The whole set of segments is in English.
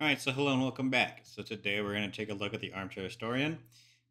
All right, so hello and welcome back. So today we're going to take a look at the Armchair Historian.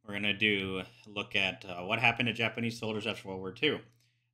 We're going to do look at uh, what happened to Japanese soldiers after World War II.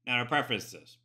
Now, to preface this,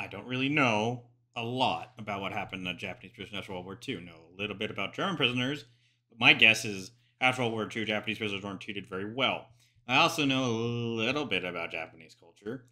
I don't really know a lot about what happened to Japanese prisoners after World War II. Know a little bit about German prisoners, but my guess is after World War II, Japanese prisoners weren't treated very well. I also know a little bit about Japanese culture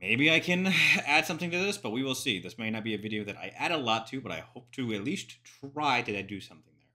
maybe I can add something to this, but we will see. This may not be a video that I add a lot to, but I hope to at least try to do something there.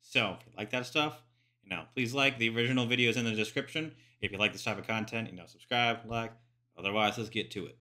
So if you like that stuff, you know, please like the original videos in the description. If you like this type of content, you know, subscribe, like. Otherwise, let's get to it.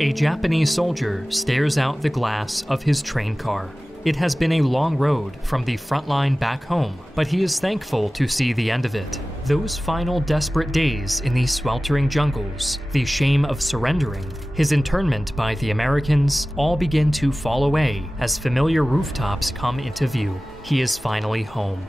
A Japanese soldier stares out the glass of his train car. It has been a long road from the front line back home, but he is thankful to see the end of it. Those final desperate days in the sweltering jungles, the shame of surrendering, his internment by the Americans, all begin to fall away as familiar rooftops come into view. He is finally home.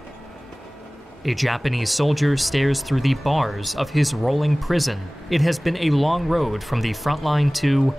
A Japanese soldier stares through the bars of his rolling prison. It has been a long road from the front line to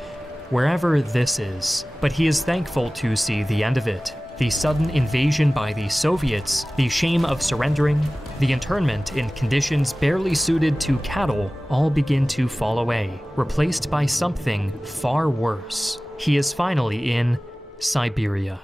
wherever this is, but he is thankful to see the end of it the sudden invasion by the Soviets, the shame of surrendering, the internment in conditions barely suited to cattle all begin to fall away, replaced by something far worse. He is finally in Siberia.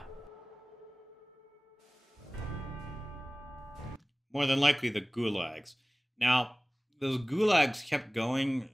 More than likely, the gulags. Now, those gulags kept going.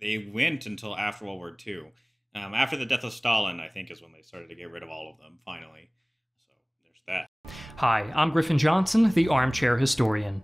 They went until after World War II. Um, after the death of Stalin, I think, is when they started to get rid of all of them, finally So There's that. Hi, I'm Griffin Johnson, the Armchair Historian.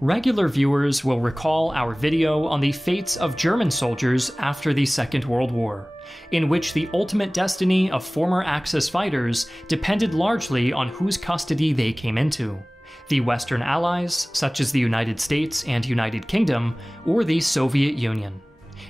Regular viewers will recall our video on the fates of German soldiers after the Second World War, in which the ultimate destiny of former Axis fighters depended largely on whose custody they came into the Western Allies, such as the United States and United Kingdom, or the Soviet Union.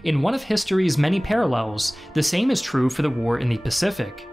In one of history's many parallels, the same is true for the war in the Pacific.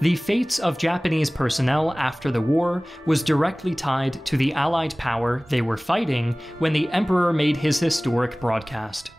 The fates of Japanese personnel after the war was directly tied to the Allied power they were fighting when the Emperor made his historic broadcast.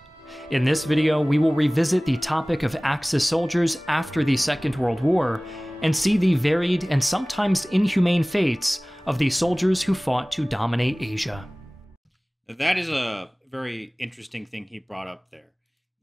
In this video, we will revisit the topic of Axis soldiers after the Second World War and see the varied and sometimes inhumane fates of the soldiers who fought to dominate Asia. That is a very interesting thing he brought up there.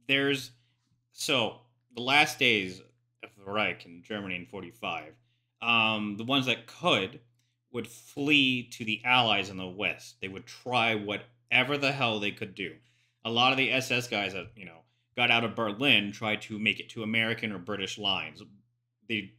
There's so the last days of the Reich in Germany in 45, um, the ones that could would flee to the Allies in the West. They would try whatever the hell they could do. A lot of the SS guys that, you know, got out of Berlin tried to make it to American or British lines. They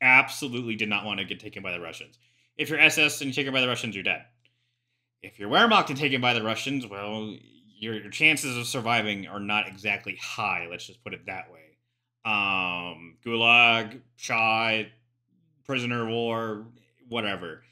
absolutely did not want to get taken by the Russians. If you're SS and you're taken by the Russians, you're dead. If you're Wehrmacht and taken by the Russians, well, your, your chances of surviving are not exactly high. Let's just put it that way um, Gulag, Shah, prisoner of war, whatever.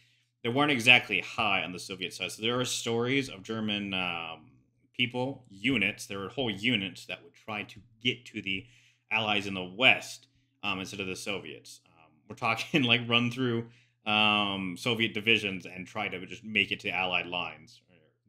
They weren't exactly high on the Soviet side. So there are stories of German um, people, units, there were whole units that would try to get to the Allies in the West um, instead of the Soviets. Um, we're talking like run through um, Soviet divisions and try to just make it to Allied lines,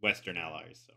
Western Allies. So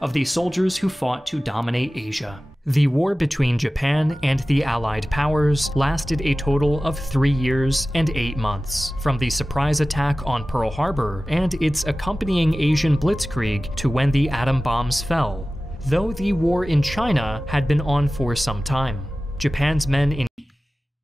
of the soldiers who fought to dominate Asia. The war between Japan and the Allied powers lasted a total of three years and eight months, from the surprise attack on Pearl Harbor and its accompanying Asian blitzkrieg to when the atom bombs fell, though the war in China had been on for some time. Japan's men in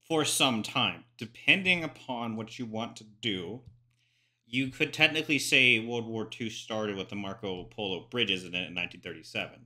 for some time, depending upon what you want to do you could technically say World War II started with the Marco Polo bridges in 1937.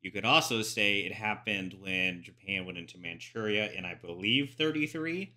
You could also say it happened when Japan went into Manchuria in, I believe, 33,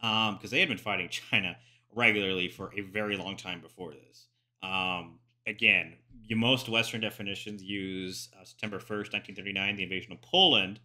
because um, they had been fighting China regularly for a very long time before this. Um, again, most Western definitions use uh, September 1st, 1939, the invasion of Poland,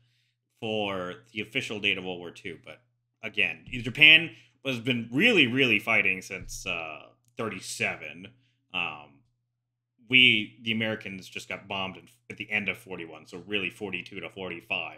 for the official date of World War II. But again, Japan has been really, really fighting since. Uh, 37. Um, we, the Americans, just got bombed at the end of 41, so really 42 to 45.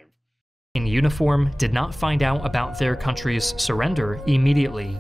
In uniform, did not find out about their country's surrender immediately.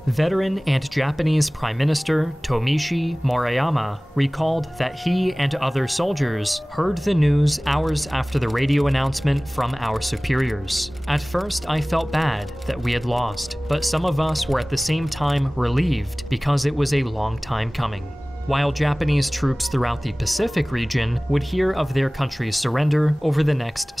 Veteran and Japanese Prime Minister Tomiichi Murayama recalled that he and other soldiers heard the news hours after the radio announcement from our superiors. At first, I felt bad that we had lost, but some of us were at the same time relieved because it was a long time coming while Japanese troops throughout the Pacific region would hear of their country's surrender over the next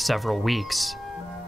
several weeks.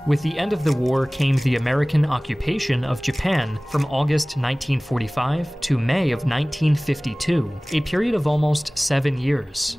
With the end of the war came the American occupation of Japan from August 1945 to May of 1952, a period of almost seven years.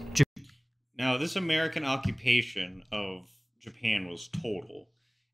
now, this American occupation of Japan was total.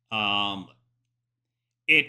Um, it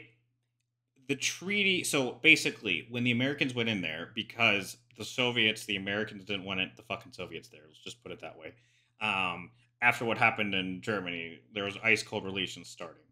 the treaty. So basically, when the Americans went in there, because the Soviets, the Americans didn't want it, the fucking Soviets there. Let's just put it that way. Um, after what happened in Germany, there was ice cold relations starting.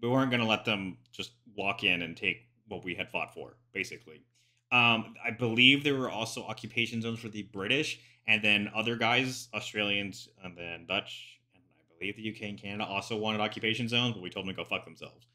We weren't going to let them just walk in and take what we had fought for, basically. Um, I believe there were also occupation zones for the British, and then other guys, Australians, and then Dutch, and I believe the UK and Canada also wanted occupation zones, but we told them to go fuck themselves.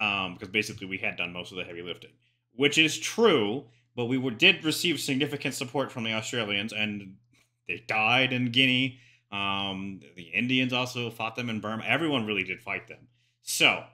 Um, because basically we had done most of the heavy lifting, which is true, but we were, did receive significant support from the Australians, and they died in Guinea um, the Indians also fought them in Burma. Everyone really did fight them. So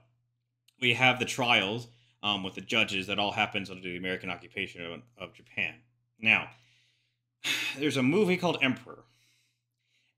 we have the trials um, with the judges that all happens under the American occupation of, of Japan. Now, there's a movie called Emperor.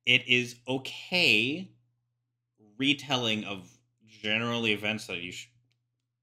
It is okay retelling of general events that you should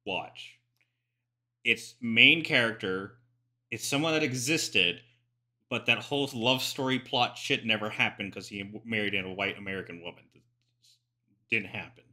watch. Its main character is someone that existed but that whole love story plot shit never happened because he married a white American woman. It didn't happen.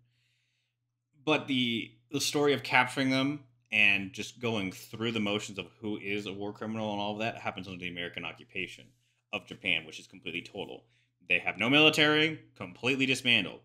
But the the story of capturing them and just going through the motions of who is a war criminal and all of that happens under the American occupation of Japan, which is completely total. They have no military, completely dismantled.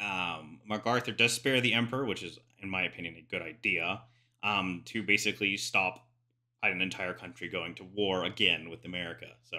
Um, MacArthur does spare the emperor, which is, in my opinion, a good idea, um, to basically stop an entire country going to war again with America. So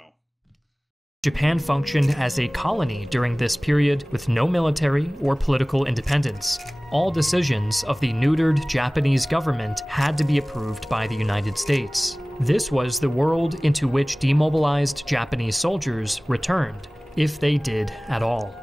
Japan functioned as a colony during this period with no military or political independence. All decisions of the neutered Japanese government had to be approved by the United States. This was the world into which demobilized Japanese soldiers returned, if they did at all.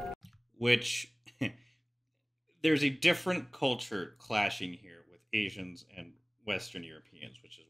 Which there's a different culture clashing here with Asians and Western Europeans, which is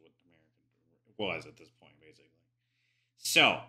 was at this point, basically. So,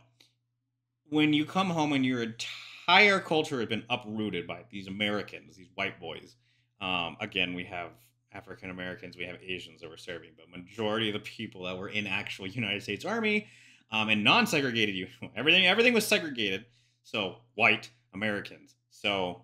when you come home and your entire culture has been uprooted by these Americans, these white boys, um, again, we have African Americans, we have Asians that were serving, but majority of the people that were in actual United States Army um, and non-segregated, you everything everything was segregated. So white Americans. So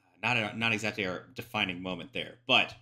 uh, not a, not exactly our defining moment there, but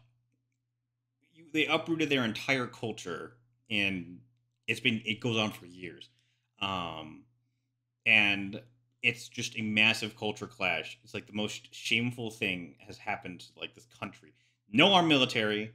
you, they uprooted their entire culture and it's been it goes on for years. Um and it's just a massive culture clash. It's like the most shameful thing has happened to like this country. No armed military.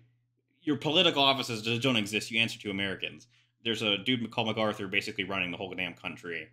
Your political offices just don't exist. You answer to americans. There's a dude called macarthur basically running the whole damn country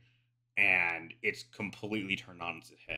and it's completely turned on its head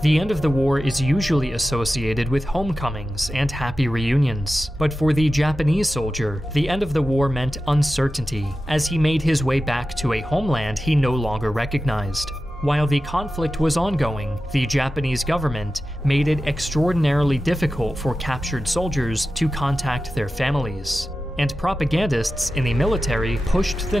the end of the war is usually associated with homecomings and happy reunions. But for the Japanese soldier, the end of the war meant uncertainty, as he made his way back to a homeland he no longer recognized. While the conflict was ongoing, the Japanese government made it extraordinarily difficult for captured soldiers to contact their families and propagandists in the military pushed the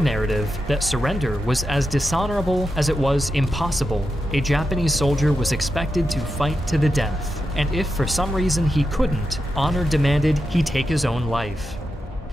narrative that surrender was as dishonorable as it was impossible. A Japanese soldier was expected to fight to the death, and if for some reason he couldn't, honor demanded he take his own life.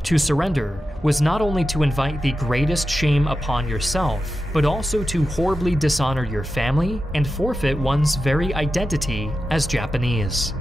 To surrender was not only to invite the greatest shame upon yourself, but also to horribly dishonor your family and forfeit one's very identity as Japanese.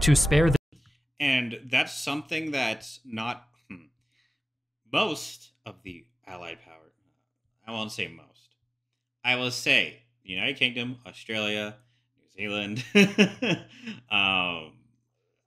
To spare the and that's something that's not hmm, most of the allied power i won't say most. I will say the united kingdom australia new zealand um,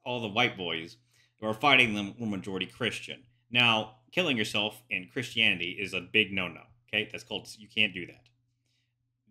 all the white boys who are fighting them were majority christian. Now killing yourself in christianity is a big no-no okay? That's called you can't do that.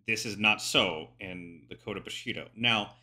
This is not so in the code of bushido. Now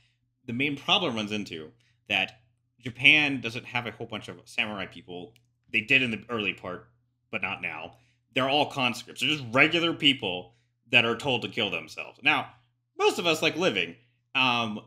the main problem runs into that Japan doesn't have a whole bunch of samurai people. they did in the early part, but not now. They're all conscripts. They're just regular people that are told to kill themselves. Now, most of us like living, um,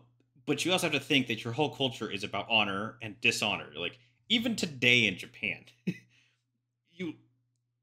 but you also have to think that your whole culture is about honor and dishonor. Like even today in Japan, you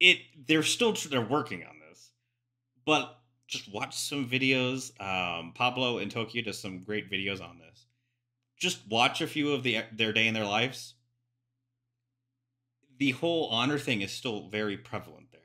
it they're still they're working on this, but just watch some videos. Um, Paolo in Tokyo does some great videos on this. Just watch a few of the their day in their lives. The whole honor thing is still very prevalent there.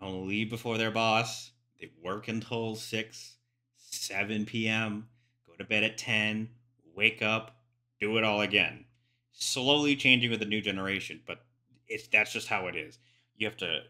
They don't leave before their boss. They work until six, seven p.m. Go to bed at ten. Wake up, do it all again. Slowly changing with the new generation, but it's that's just how it is. You have to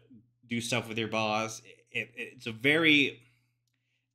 do stuff with your boss it, it's a very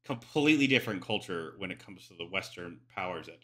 completely different culture when it comes to the Western powers that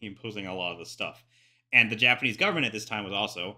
imposing a lot of this stuff. And the Japanese government at this time was also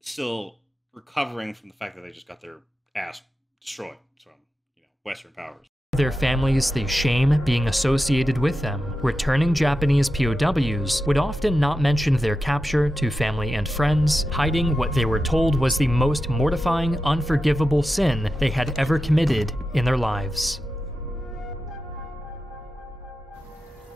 still recovering from the fact that they just got their ass destroyed from you know Western powers. Their families the shame being associated with them. Returning Japanese POWs would often not mention their capture to family and friends, hiding what they were told was the most mortifying, unforgivable sin they had ever committed in their lives.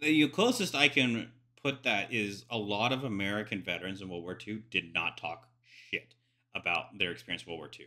The closest I can put that is a lot of American veterans in World War II did not talk shit about their experience in World War II.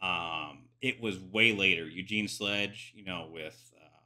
Um, it was way later. Eugene Sledge, you know, with um,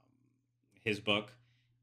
his book.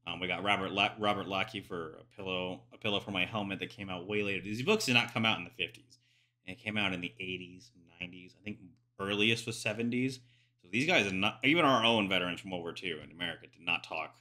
Um, we got Robert La- Robert Leckie for a pillow, a pillow for my helmet that came out way later. These books did not come out in the fifties. It came out in the eighties, nineties. I think earliest was seventies. So these guys, are not even our own veterans from World War II in America, did not talk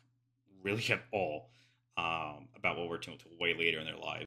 really at all um, about World War II until way later in their lives.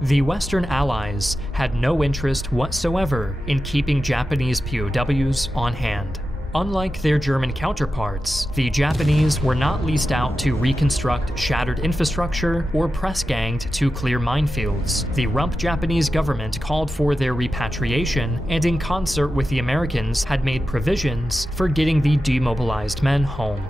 The Western Allies had no interest whatsoever in keeping Japanese POWs on hand. Unlike their German counterparts, the Japanese were not leased out to reconstruct shattered infrastructure or press ganged to clear minefields. The rump Japanese government called for their repatriation and, in concert with the Americans, had made provisions for getting the demobilized men home.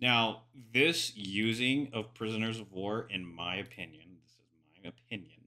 Now, this using of prisoners of war, in my opinion, this is my opinion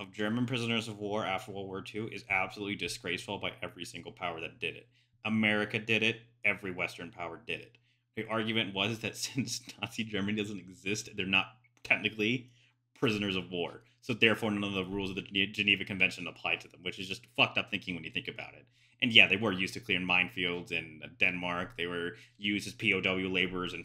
of German prisoners of war after World War II is absolutely disgraceful by every single power that did it. America did it, every Western power did it. The argument was that since Nazi Germany doesn't exist, they're not technically prisoners of war. So therefore, none of the rules of the Geneva Convention apply to them, which is just fucked up thinking when you think about it. And yeah, they were used to clearing minefields in Denmark. They were used as POW laborers in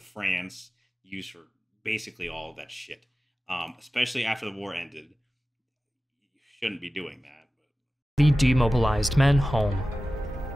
France, used for basically all that shit um, especially after the war ended. You shouldn't be doing that. The demobilized men home.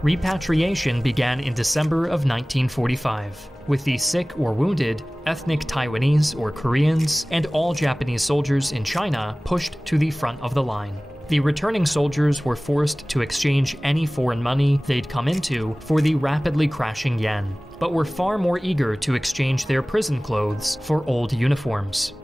Repatriation began in December of 1945, with the sick or wounded, ethnic Taiwanese or Koreans, and all Japanese soldiers in China pushed to the front of the line. The returning soldiers were forced to exchange any foreign money they'd come into for the rapidly crashing yen, but were far more eager to exchange their prison clothes for old uniforms.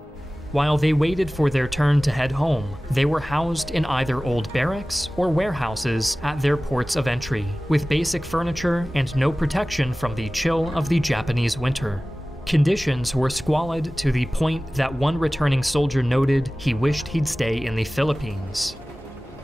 While they waited for their turn to head home, they were housed in either old barracks or warehouses at their ports of entry, with basic furniture and no protection from the chill of the Japanese winter. Conditions were squalid to the point that one returning soldier noted he wished he'd stay in the Philippines.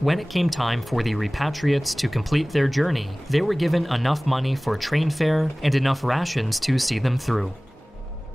When it came time for the repatriates to complete their journey, they were given enough money for train fare and enough rations to see them through.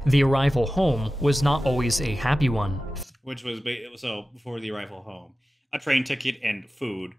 The arrival home was not always a happy one. Which was so before the arrival home, a train ticket and food.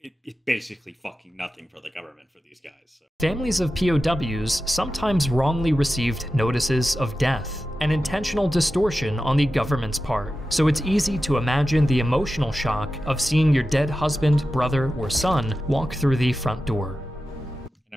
It, it's basically fucking nothing for the government for these guys. So. Families of POWs sometimes wrongly received notices of death, an intentional distortion on the government's part. So it's easy to imagine the emotional shock of seeing your dead husband, brother, or son walk through the front door.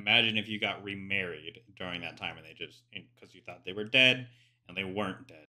Imagine if you got remarried during that time and they just because you thought they were dead and they weren't dead.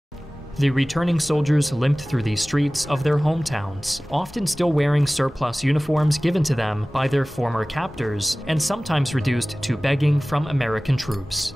The returning soldiers limped through the streets of their hometowns, often still wearing surplus uniforms given to them by their former captors, and sometimes reduced to begging from American troops.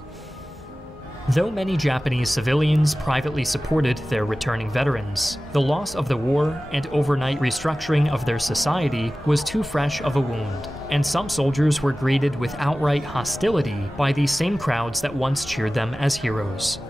Though many Japanese civilians privately supported their returning veterans, the loss of the war and overnight restructuring of their society was too fresh of a wound, and some soldiers were greeted with outright hostility by the same crowds that once cheered them as heroes.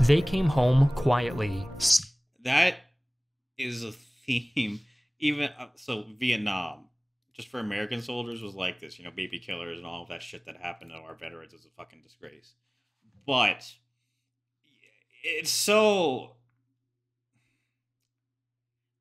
They came home quietly. That is a theme. Even uh, so, Vietnam, just for American soldiers, was like this. You know, baby killers and all of that shit that happened to our veterans is a fucking disgrace. But it's so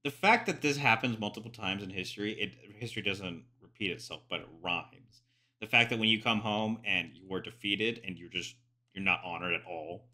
the fact that this happens multiple times in history, it history doesn't repeat itself, but it rhymes. The fact that when you come home and you were defeated and you're just you're not honored at all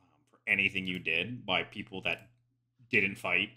um, for anything you did by people that didn't fight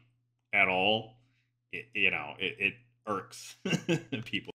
at all, it, you know, it, it irks people.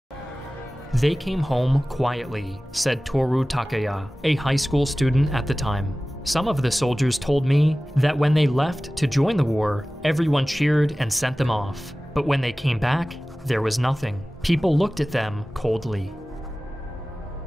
They came home quietly, said Toru Takaya, a high school student at the time. Some of the soldiers told me that when they left to join the war, everyone cheered and sent them off. But when they came back, there was nothing. People looked at them coldly.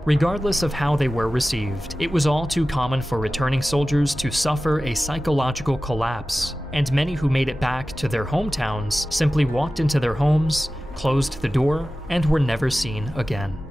Regardless of how they were received, it was all too common for returning soldiers to suffer a psychological collapse, and many who made it back to their hometowns simply walked into their homes, closed the door, and were never seen again.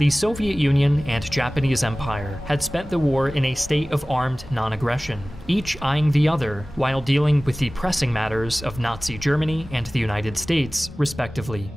The Soviet Union and Japanese Empire had spent the war in a state of armed non aggression, each eyeing the other while dealing with the pressing matters of Nazi Germany and the United States, respectively.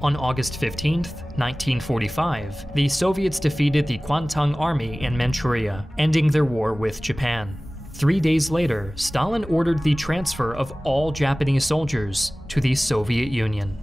On August 15, 1945, the Soviets defeated the Kwantung Army in Manchuria, ending their war with Japan. Three days later, Stalin ordered the transfer of all Japanese soldiers to the Soviet Union.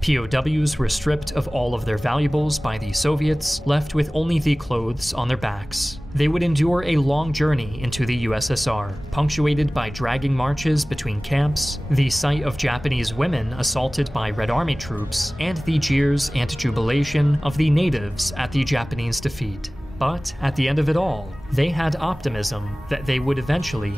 POWs were stripped of all of their valuables by the Soviets, left with only the clothes on their backs. They would endure a long journey into the USSR, punctuated by dragging marches between camps, the sight of Japanese women assaulted by Red Army troops, and the jeers and jubilation of the natives at the Japanese defeat. But at the end of it all, they had optimism that they would eventually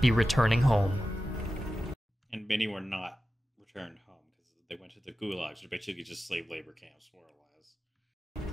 be returning home. And many were not returned home they went to the gulags, which are basically just slave labor camps, more or less.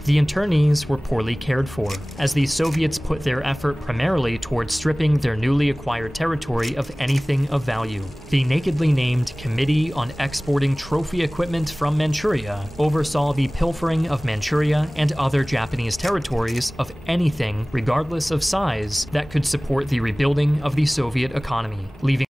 The internees were poorly cared for, as the Soviets put their effort primarily towards stripping their newly acquired territory of anything of value. The nakedly named Committee on Exporting Trophy Equipment from Manchuria oversaw the pilfering of Manchuria and other Japanese territories of anything, regardless of size, that could support the rebuilding of the Soviet economy, leaving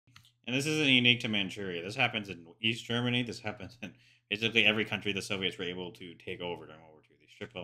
and this isn't unique to Manchuria. This happens in East Germany. This happens in basically every country the Soviets were able to take over during World War II. They stripped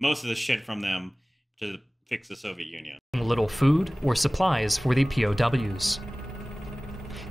most of the shit from them to fix the Soviet Union. Little food or supplies for the POWs.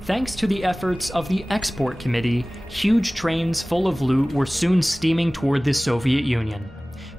Thanks to the efforts of the Export Committee, huge trains full of loot were soon steaming toward the Soviet Union.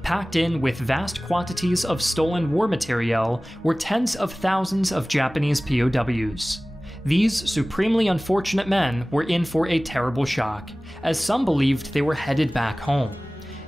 Packed in with vast quantities of stolen war materiel were tens of thousands of Japanese POWs. These supremely unfortunate men were in for a terrible shock, as some believed they were headed back home.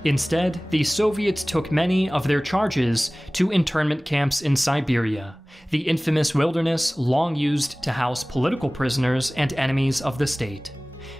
Instead, the Soviets took many of their charges to internment camps in Siberia, the infamous wilderness long used to house political prisoners and enemies of the state.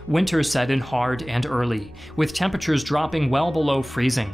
Winter set in hard and early, with temperatures dropping well below freezing.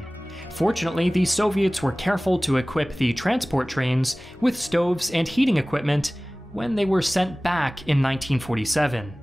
Fortunately, the Soviets were careful to equip the transport trains with stoves and heating equipment when they were sent back in 1947.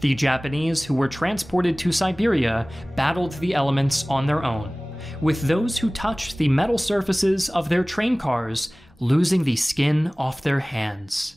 The Japanese who were transported to Siberia battled the elements on their own, with those who touched the metal surfaces of their train cars losing the skin off their hands.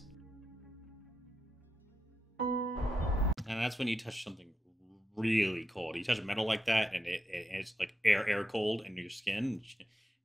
And that's when you touch something really cold. You touch metal like that, and it, it, it's like air air cold, and your skin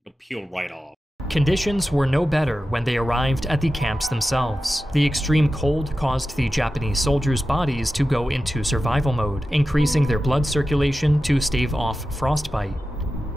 it'll peel right off. Conditions were no better when they arrived at the camps themselves. The extreme cold caused the Japanese soldiers' bodies to go into survival mode, increasing their blood circulation to stave off frostbite.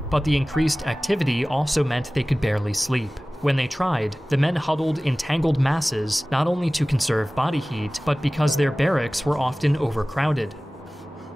But the increased activity also meant they could barely sleep. When they tried, the men huddled in tangled masses not only to conserve body heat, but because their barracks were often overcrowded.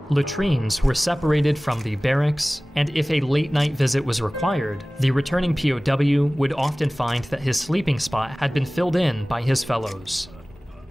Latrines were separated from the barracks, and if a late night visit was required, the returning POW would often find that his sleeping spot had been filled in by his fellows.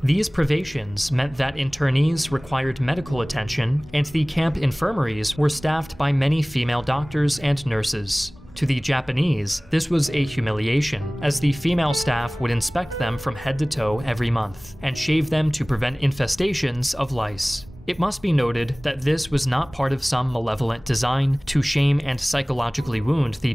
These privations meant that internees required medical attention, and the camp infirmaries were staffed by many female doctors and nurses. To the Japanese, this was a humiliation, as the female staff would inspect them from head to toe every month and shave them to prevent infestations of lice. It must be noted that this was not part of some malevolent design to shame and psychologically wound the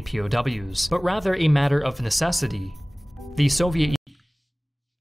POWs, but rather a matter of necessity. The Soviet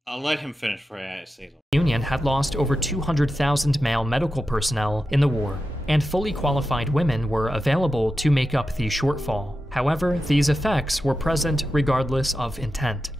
I'll let him finish before I say. Union had lost over 200,000 male medical personnel in the war, and fully qualified women were available to make up the shortfall. However, these effects were present regardless of intent.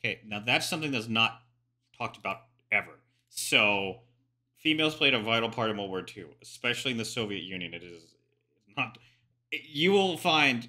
Okay, now that's something that's not talked about ever. So, females played a vital part in World War II, especially in the Soviet Union. It is not. You will find.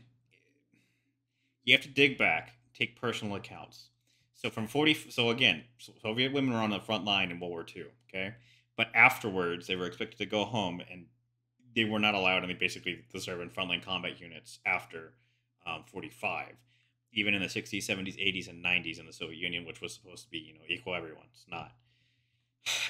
You have to dig back, take personal accounts so from 40, so again, Soviet women were on the front line in World War II, okay? But afterwards, they were expected to go home and they were not allowed any basically to serve in frontline combat units after um, 45, even in the 60s, 70s, 80s, and 90s in the Soviet Union, which was supposed to be, you know, equal everyone. It's not.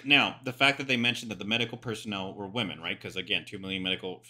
Now, the fact that they mentioned that the medical personnel were women, right? Because again, 2 million medical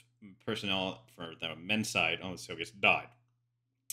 personnel for the men's side on the Soviets died.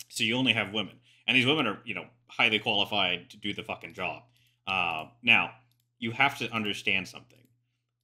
So you only have women and these women are you know highly qualified to do the fucking job. Uh, now you have to understand something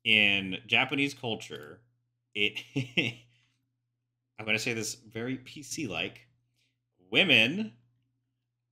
in Japanese culture. It I'm going to say this very PC like women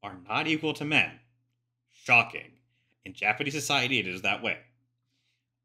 are not equal to men. Shocking. In Japanese society, it is that way.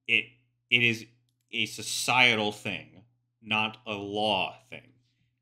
It it is a societal thing, not a law thing.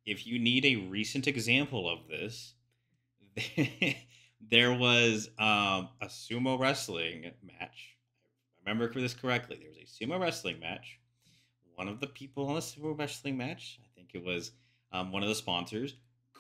If you need a recent example of this, there was um, a sumo wrestling match. I remember this correctly. There was a sumo wrestling match. One of the people on the sumo wrestling match, I think it was um, one of the sponsors,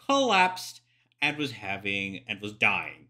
collapsed and was having and was dying.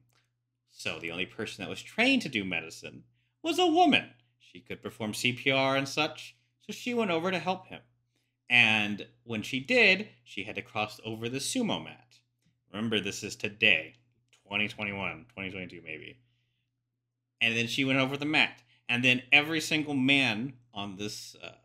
So the only person that was trained to do medicine was a woman. She could perform CPR and such, so she went over to help him. And when she did, she had to cross over the sumo mat. Remember, this is today, 2021, 2022, maybe. And then she went over the mat. And then every single man on this, uh,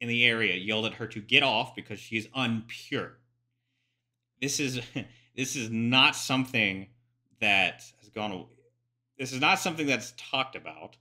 in the area, yelled at her to get off because she is unpure. This is, this is not something that has gone, this is not something that's talked about,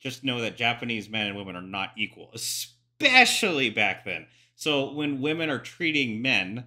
just know that Japanese men and women are not equal, especially back then. So when women are treating men,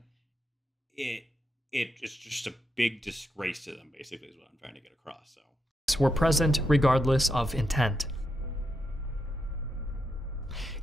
it it's just a big disgrace to them. Basically, is what I'm trying to get across. So were present regardless of intent.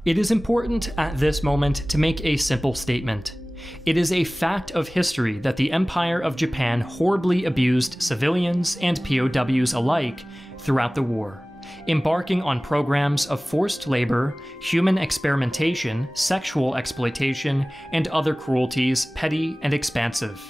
It is important at this moment to make a simple statement. It is a fact of history that the Empire of Japan horribly abused civilians and POWs alike throughout the war embarking on programs of forced labor, human experimentation, sexual exploitation, and other cruelties petty and expansive.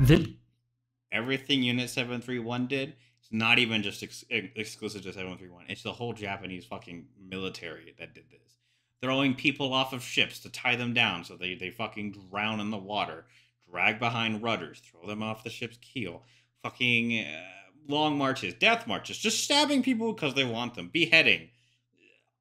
The- Everything Unit 731 did is not even just ex- exclusive to 731, it's the whole Japanese fucking military that did this. Throwing people off of ships to tie them down so they, they fucking drown in the water, drag behind rudders, throw them off the ship's keel, fucking. Uh, long marches, death marches, just stabbing people because they want them, beheading.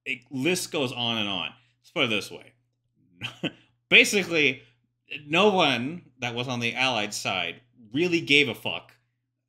A list goes on and on. Let's put it this way. Basically, no one that was on the Allied side really gave a fuck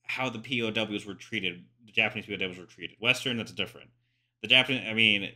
how the POWs were treated, the Japanese POWs were treated. Western, that's different. The Japanese, I mean,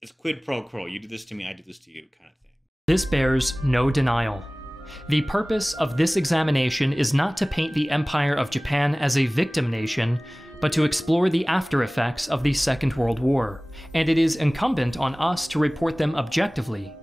it's quid pro quo. You do this to me, I do this to you, kind of thing. This bears no denial. The purpose of this examination is not to paint the Empire of Japan as a victim nation, but to explore the after effects of the Second World War, and it is incumbent on us to report them objectively.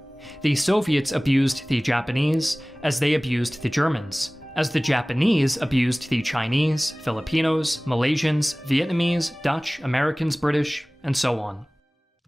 The Soviets abused the Japanese as they abused the Germans, as the Japanese abused the Chinese, Filipinos, Malaysians, Vietnamese, Dutch, Americans, British, and so on.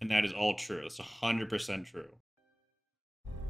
And that is all true. It's 100% true.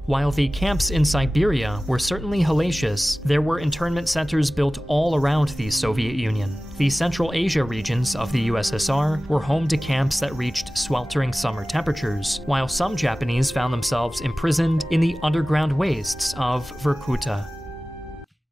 While the camps in Siberia were certainly hellacious, there were internment centers built all around the Soviet Union. The Central Asia regions of the USSR were home to camps that reached sweltering summer temperatures, while some Japanese found themselves imprisoned in the underground wastes of Vorkuta.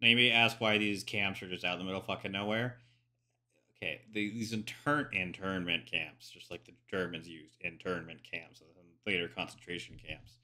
Now you may ask why these camps are just out in the middle of fucking nowhere. Okay, these intern internment camps, just like the Germans used internment camps, and later concentration camps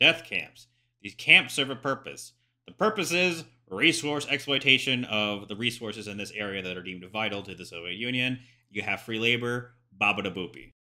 death camps. These camps serve a purpose. The purpose is resource exploitation of the resources in this area that are deemed vital to the Soviet Union. You have free labor, baba da boopy.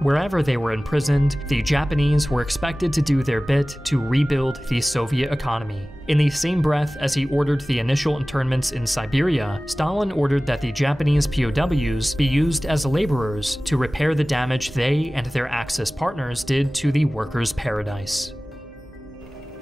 Wherever they were imprisoned, the Japanese were expected to do their bit to rebuild the Soviet economy. In the same breath as he ordered the initial internments in Siberia, Stalin ordered that the Japanese POWs be used as laborers to repair the damage they and their Axis partners did to the workers' paradise.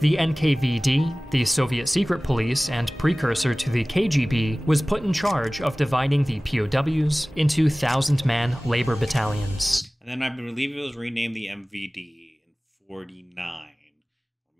The NKVD, the Soviet secret police and precursor to the KGB, was put in charge of dividing the POWs into thousand man labor battalions. And then I believe it was renamed the MVD in 49,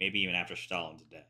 maybe even after Stalin's death.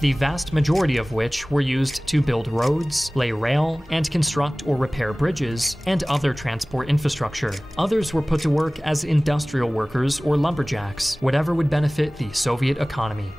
The vast majority of which were used to build roads, lay rail, and construct or repair bridges and other transport infrastructure. Others were put to work as industrial workers or lumberjacks, whatever would benefit the Soviet economy.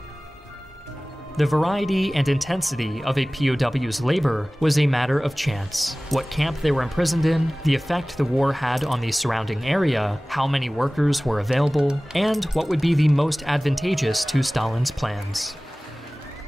The variety and intensity of a POW's labor was a matter of chance. What camp they were imprisoned in, the effect the war had on the surrounding area, how many workers were available, and what would be the most advantageous to Stalin's plans.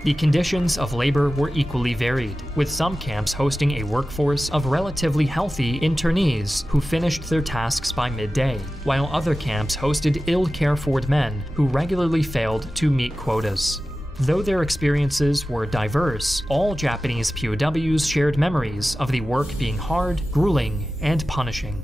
The conditions of labor were equally varied, with some camps hosting a workforce of relatively healthy internees who finished their tasks by midday, while other camps hosted ill cared for men who regularly failed to meet quotas. Though their experiences were diverse, all Japanese POWs shared memories of the work being hard, grueling, and punishing.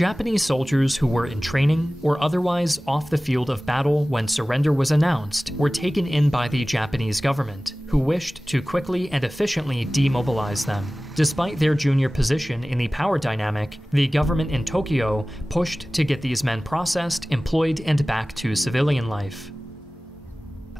Japanese soldiers who were in training or otherwise off the field of battle when surrender was announced were taken in by the Japanese government, who wished to quickly and efficiently demobilize them. Despite their junior position in the power dynamic, the government in Tokyo pushed to get these men processed, employed, and back to civilian life.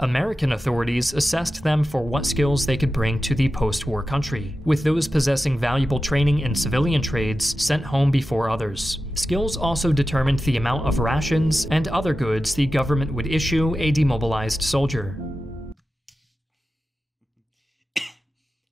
American authorities assessed them for what skills they could bring to the post war country, with those possessing valuable training in civilian trades sent home before others. Skills also determined the amount of rations and other goods the government would issue a demobilized soldier.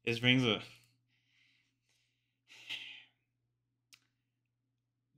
This brings a.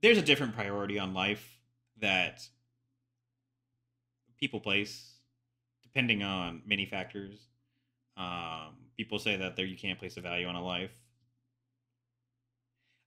There's a different priority on life that people place depending on many factors. Um, people say that there you can't place a value on a life.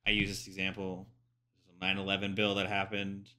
I use this example. There's a 9/11 bill that happened.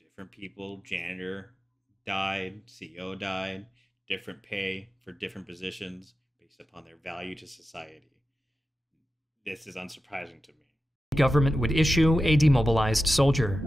Different people, janitor died, CEO died, different pay for different positions based upon their value to society. This is unsurprising to me. Government would issue a demobilized soldier.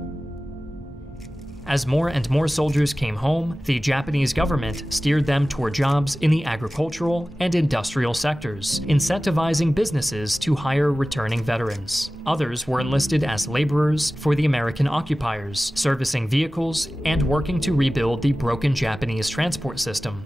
As more and more soldiers came home, the Japanese government steered them toward jobs in the agricultural and industrial sectors, incentivizing businesses to hire returning veterans. Others were enlisted as laborers for the American occupiers, servicing vehicles and working to rebuild the broken Japanese transport system.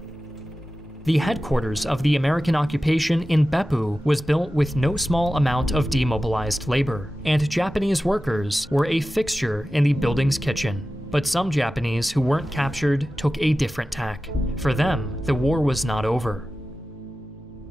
The headquarters of the American occupation in Beppu was built with no small amount of demobilized labor, and Japanese workers were a fixture in the building's kitchen. But some Japanese who weren't captured took a different tack. For them, the war was not over.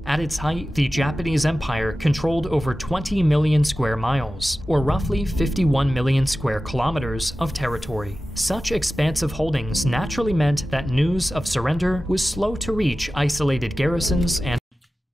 At its height, the Japanese Empire controlled over 20 million square miles, or roughly 51 million square kilometers of territory. Such expansive holdings naturally meant that news of surrender was slow to reach isolated garrisons and.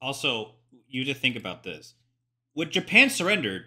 Also, you to think about this. When Japan surrendered,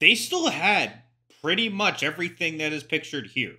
they still had pretty much everything that is pictured here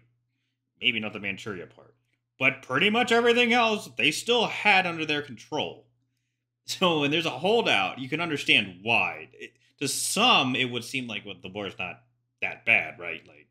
maybe not the Manchuria part, but pretty much everything else they still had under their control. So when there's a holdout, you can understand why. It, to some, it would seem like well, the war is not that bad, right? Like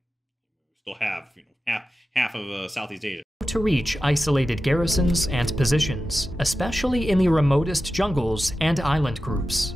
still have you know half half of uh, Southeast Asia to reach isolated garrisons and positions, especially in the remotest jungles and island groups.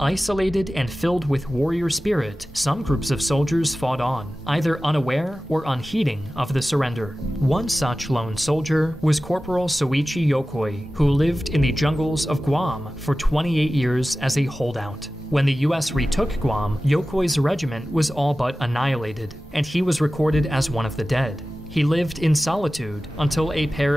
Isolated and filled with warrior spirit, some groups of soldiers fought on, either unaware or unheeding of the surrender. One such lone soldier was Corporal Shoichi Yokoi, who lived in the jungles of Guam for 28 years as a holdout. When the US retook Guam, Yokoi's regiment was all but annihilated, and he was recorded as one of the dead. He lived in solitude until a pair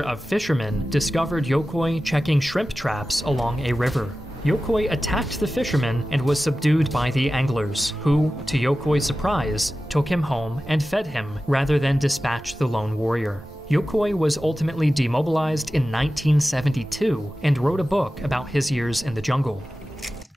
of fishermen discovered Yokoi checking shrimp traps along a river. Yokoi attacked the fishermen and was subdued by the anglers, who, to Yokoi's surprise, took him home and fed him rather than dispatch the lone warrior. Yokoi was ultimately demobilized in 1972 and wrote a book about his years in the jungle.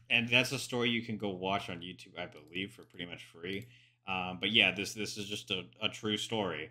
And that's a story you can go watch on YouTube, I believe, for pretty much free. Um, but yeah, this this is just a, a true story.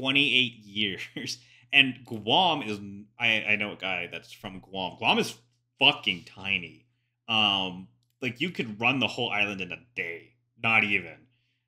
28 years. And Guam is I, I know a guy that's from Guam. Guam is fucking tiny. Um, like you could run the whole island in a day. Not even.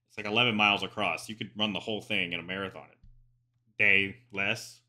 It's like 11 miles across. You could run the whole thing in a marathon. Day less.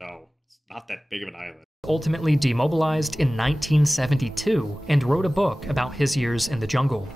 So it's not that big of an island. Ultimately demobilized in 1972 and wrote a book about his years in the jungle.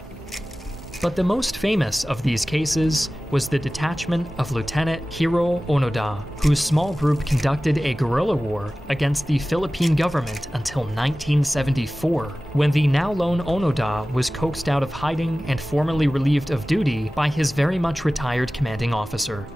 But the most famous of these cases was the detachment of Lieutenant Hiro Onoda, whose small group conducted a guerrilla war against the Philippine government until 1974, when the now lone Onoda was coaxed out of hiding and formally relieved of duty by his very much retired commanding officer.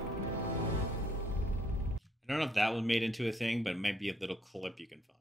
I don't know if that one made into a thing, but it might be a little clip you can find.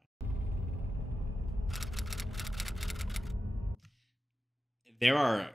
There are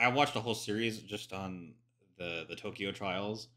I watched a whole series just on the the Tokyo trials.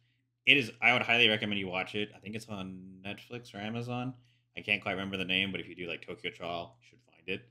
It is. I would highly recommend you watch it. I think it's on Netflix or Amazon. I can't quite remember the name, but if you do like Tokyo Trial, you should find it.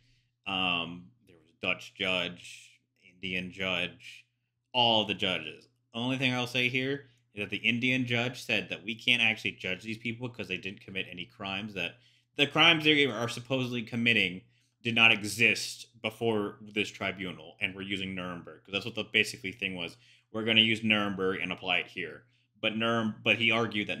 Um, there was Dutch judge, Indian judge, all the judges. Only thing I'll say here is that the Indian judge said that we can't actually judge these people because they didn't commit any crimes. That the crimes they are supposedly committing did not exist before this tribunal, and we're using Nuremberg because that's what the basically thing was. We're going to use Nuremberg and apply it here, but Nurem, but he argued that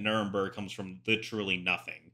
Nuremberg comes from literally nothing,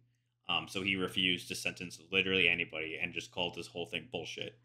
um, so he refused to sentence literally anybody and just called this whole thing bullshit.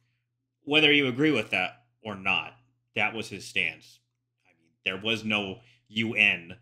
Whether you agree with that or not, that was his stance. I mean, there was no UN,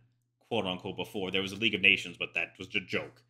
quote unquote, before. There was a League of Nations, but that was a joke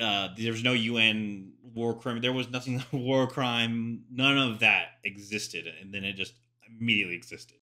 uh, was no UN war crime. There was nothing war crime. None of that existed, and then it just immediately existed.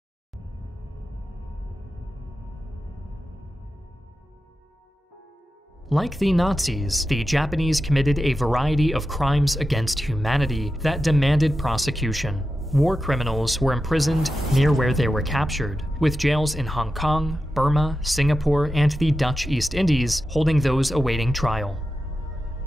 Like the Nazis, the Japanese committed a variety of crimes against humanity that demanded prosecution. War criminals were imprisoned near where they were captured, with jails in Hong Kong, Burma, Singapore, and the Dutch East Indies holding those awaiting trial.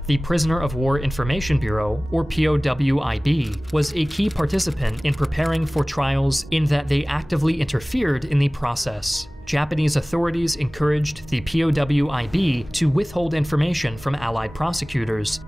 The Prisoner of War Information Bureau, or POWIB, was a key participant in preparing for trials in that they actively interfered in the process. Japanese authorities encouraged the POWIB to withhold information from Allied prosecutors,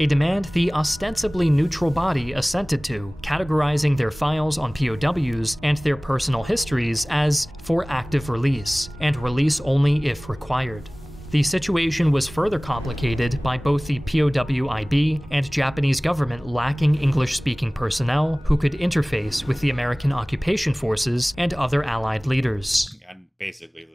a demand the ostensibly neutral body assented to, categorizing their files on POWs and their personal histories as for active release, and release only if required. The situation was further complicated by both the POWIB and Japanese government lacking English speaking personnel who could interface with the American occupation forces and other Allied leaders. And basically,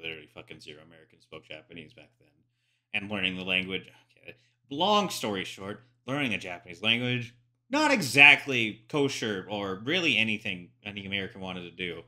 literally, fucking zero Americans spoke Japanese back then. And learning the language. Okay. Long story short, learning the Japanese language, not exactly kosher or really anything any American wanted to do.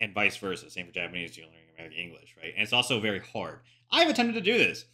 And vice versa. Same for Japanese, you learning American English, right? And it's also very hard. I've attempted to do this.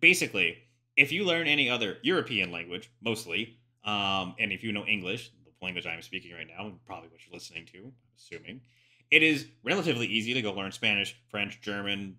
Basically, if you learn any other European language, mostly, um, and if you know English, the language I'm speaking right now, and probably what you're listening to, I'm assuming, it is relatively easy to go learn Spanish, French, German,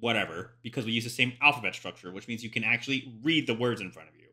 whatever, because we use the same alphabet structure, which means you can actually read the words in front of you.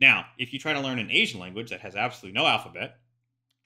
Now, if you try to learn an Asian language that has absolutely no alphabet,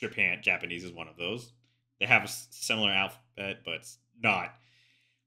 Japan, Japanese is one of those. They have a similar alphabet, but it's not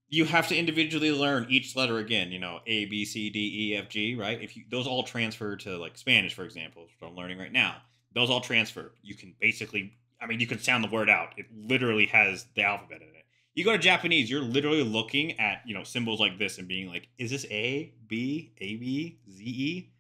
you have to individually learn each letter again. You know, A, B, C, D, E, F, G. Right? If you, those all transfer to like Spanish, for example, which I'm learning right now, those all transfer. You can basically, I mean, you can sound the word out. It literally has the alphabet in it. You go to Japanese, you're literally looking at you know symbols like this and being like, is this A, B, A, B, Z, E?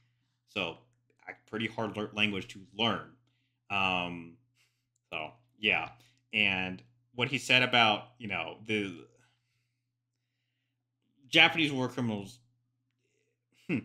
So, pretty hard language to learn. Um, so yeah, and what he said about you know the Japanese war criminals, hmm,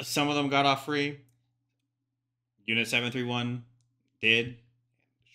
some of them got off free. Unit 731 did,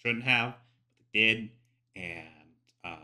shouldn't have, but did, and um,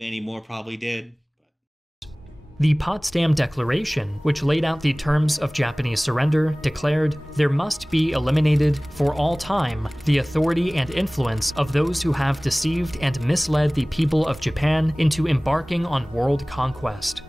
many more probably did. The Potsdam Declaration, which laid out the terms of Japanese surrender, declared there must be eliminated for all time the authority and influence of those who have deceived and misled the people of Japan into embarking on world conquest.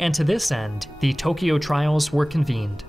And to this end, the Tokyo trials were convened.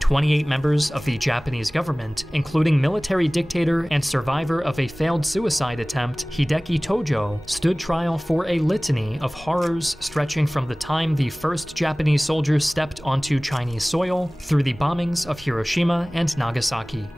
28 members of the Japanese government, including military dictator and survivor of a failed suicide attempt, Hideki Tojo, stood trial for a litany of horrors stretching from the time the first Japanese soldiers stepped onto Chinese soil through the bombings of Hiroshima and Nagasaki.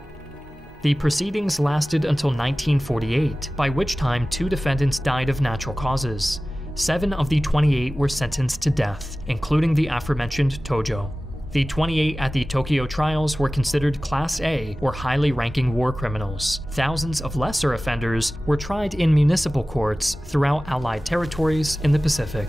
The proceedings lasted until 1948, by which time two defendants died of natural causes. Seven of the 28 were sentenced to death, including the aforementioned Tojo. The 28 at the Tokyo trials were considered Class A or highly ranking war criminals. Thousands of lesser offenders were tried in municipal courts throughout Allied territories in the Pacific.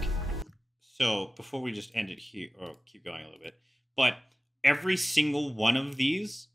So, before we just end it here, or keep going a little bit, but every single one of these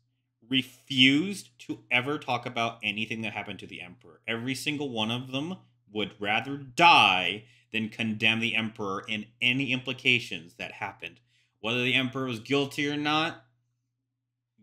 refused to ever talk about anything that happened to the Emperor. Every single one of them would rather die than condemn the Emperor in any implications that happened whether the emperor was guilty or not,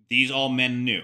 these all men knew.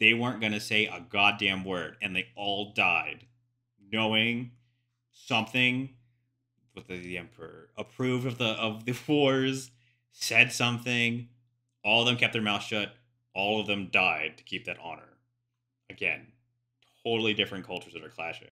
They weren't going to say a goddamn word, and they all died knowing something whether the emperor approved of the of the wars, said something, all of them kept their mouth shut, all of them died to keep that honor. Again, totally different cultures that are clashing.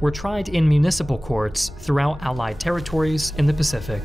Were tried in municipal courts throughout Allied territories in the Pacific.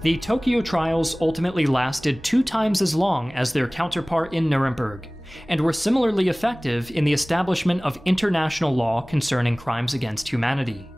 The Tokyo trials ultimately lasted two times as long as their counterpart in Nuremberg, and were similarly effective in the establishment of international law concerning crimes against humanity.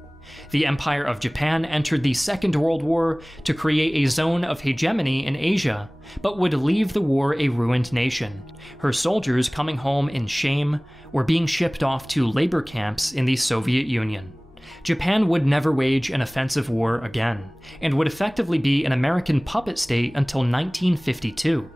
The Empire of Japan entered the Second World War to create a zone of hegemony in Asia, but would leave the war a ruined nation, her soldiers coming home in shame or being shipped off to labor camps in the Soviet Union. Japan would never wage an offensive war again, and would effectively be an American puppet state until 1952.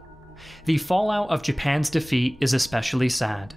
The fallout of Japan's defeat is especially sad.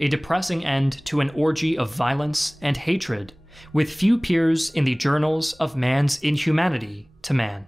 A depressing end to an orgy of violence and hatred, with few peers in the journals of man's inhumanity to man.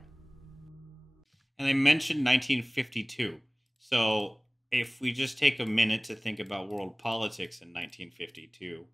And they mentioned 1952. So if we just take a minute to think about world politics in 1952,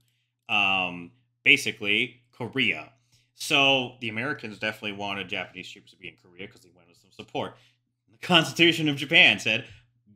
um, basically Korea. So the Americans definitely wanted Japanese troops to be in Korea because they wanted some support. The Constitution of Japan said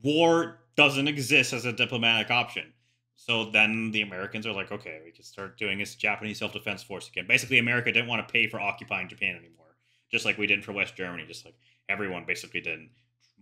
war doesn't exist as a diplomatic option. So then the Americans are like, okay, we can start doing this Japanese self defense force again. Basically, America didn't want to pay for occupying Japan anymore, just like we did for West Germany. Just like everyone basically didn't.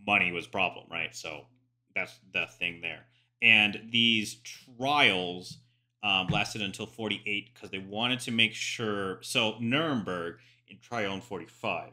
Money was problem, right? So that's the thing there. And these trials um, lasted until 48 because they wanted to make sure. So Nuremberg in Trial 45,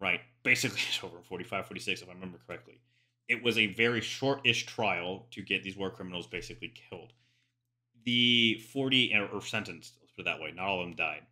right? Basically, it's over 45, 46, if I remember correctly. It was a very short-ish trial to get these war criminals basically killed. The 40 or sentenced, let's put it that way. Not all of them died.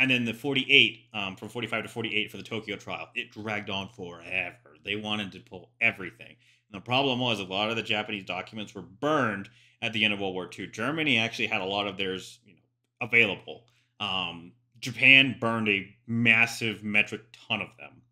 And then the 48, um, from 45 to 48 for the Tokyo trial, it dragged on forever. They wanted to pull everything. The problem was a lot of the Japanese documents were burned at the end of World War II. Germany actually had a lot of theirs, you know, available. Um, Japan burned a massive metric ton of them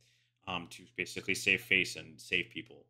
um, to basically save face and save people.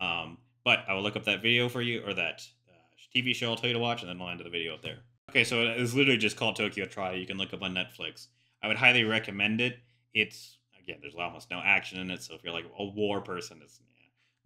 Um, but I will look up that video for you or that uh, TV show I'll tell you to watch, and then I'll end the video up there. Okay, so it's literally just called Tokyo Trial. You can look up on Netflix. I would highly recommend it. It's again, there's almost no action in it, so if you're like a war person, it's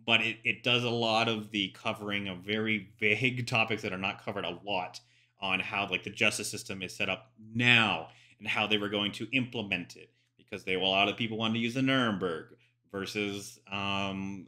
but it, it does a lot of the covering of very vague topics that are not covered a lot on how like the justice system is set up now and how they were going to implement it because they a lot of people wanted to use the Nuremberg versus um,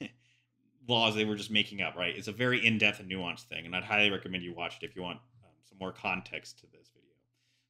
laws they were just making up. Right? It's a very in depth and nuanced thing, and I'd highly recommend you watch it if you want um, some more context to this video.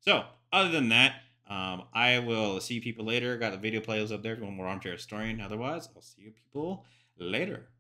So other than that. Um, I will see you people later. Got the video playlist up there want more armchair historian. Otherwise, I'll see you people later